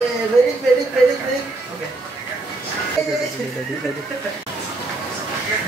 Ready, ready, ready, ready. Okay.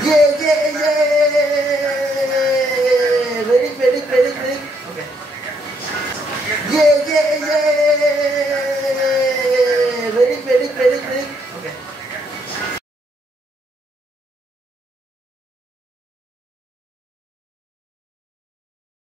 Yeah, yeah, yeah. Ready, ready, ready, ready. Okay. Yeah, yeah, yeah.